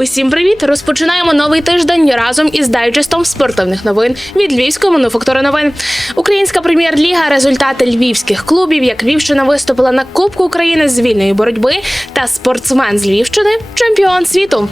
Усім привіт! Розпочинаємо новий тиждень разом із дайджестом спортивних новин від Львівської мануфактури новин. Українська прем'єр-ліга, результати львівських клубів, як Львівщина виступила на Кубку України з вільної боротьби та спортсмен з Львівщини, чемпіон світу.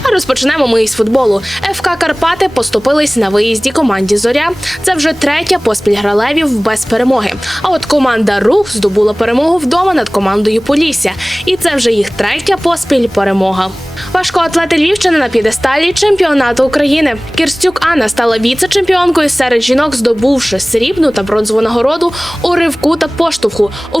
А розпочнемо ми із футболу. ФК Карпати поступились на виїзді команді Зоря. Це вже третя поспіль гра левів без перемоги. А от команда Рух здобула перемогу вдома над командою Полісся. І це вже їх третя поспіль перемога. Важкоатлети Львівщини на п'єдесталі чемпіонату України. Кірстюк Анна стала віце-чемпіонкою серед жінок, здобувши срібну та бронзову нагороду у ривку та поштовху у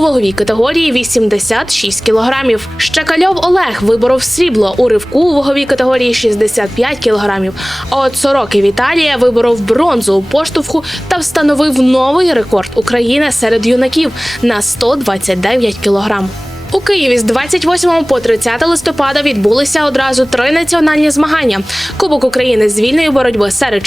ваговій категорії 86 кілограмів. Щекальов Олег виборов срібло у ривку у ваговій категорії 65 кілограмів. А от Сороків Віталія виборов бронзу у поштовху та встановив новий рекорд України серед юнаків на 129 кілограм. У Києві з 28 по 30 листопада відбулися одразу три національні змагання: Кубок України з вільної боротьби серед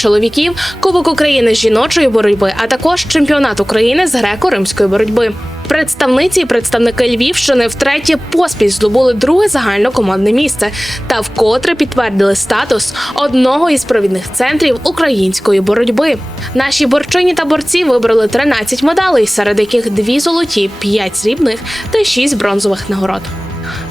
чоловіків, Кубок України з жіночої боротьби, а також чемпіонат України з греко-римської боротьби. Представниці і представники Львівщини втретє поспіль здобули друге загальнокомандне місце та вкотре підтвердили статус одного із провідних центрів української боротьби. Наші борчині та борці вибрали 13 медалей, серед яких дві золоті, 5 срібних та 6 бронзових нагород.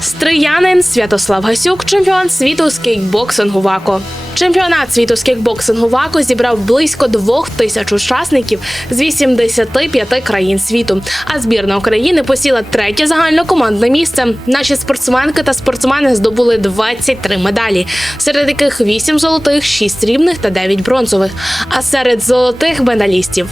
Стриянин Святослав Гасюк, чемпіон світу з кікбоксингу ВАКО. Чемпіонат світу з кікбоксингу ВАКО зібрав близько двох тисяч учасників з 85 країн світу. А збірна України посіла третє загальнокомандне місце. Наші спортсменки та спортсмени здобули 23 медалі, серед яких 8 золотих, 6 срібних та 9 бронзових. А серед золотих медалістів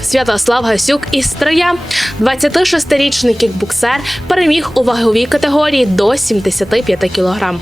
Святослав Гасюк із Стрия, 26-річний кікбоксер, переміг у ваговій категорії до 75 кілограм.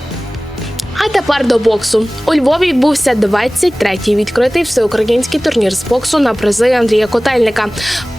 А тепер до боксу. У Львові відбувся 23-й відкритий всеукраїнський турнір з боксу на призи Андрія Котельника,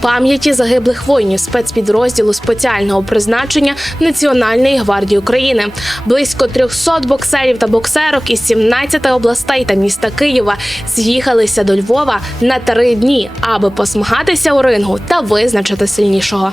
пам'яті загиблих воїнів спецпідрозділу спеціального призначення Національної гвардії України. Близько 300 боксерів та боксерок із 17 областей та міста Києва з'їхалися до Львова на три дні, аби посмагатися у рингу та визначити сильнішого.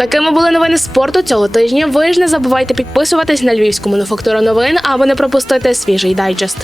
Такими були новини спорту цього тижня. Ви ж не забувайте підписуватись на львівську мануфактуру новин, аби не пропустити свіжий дайджест.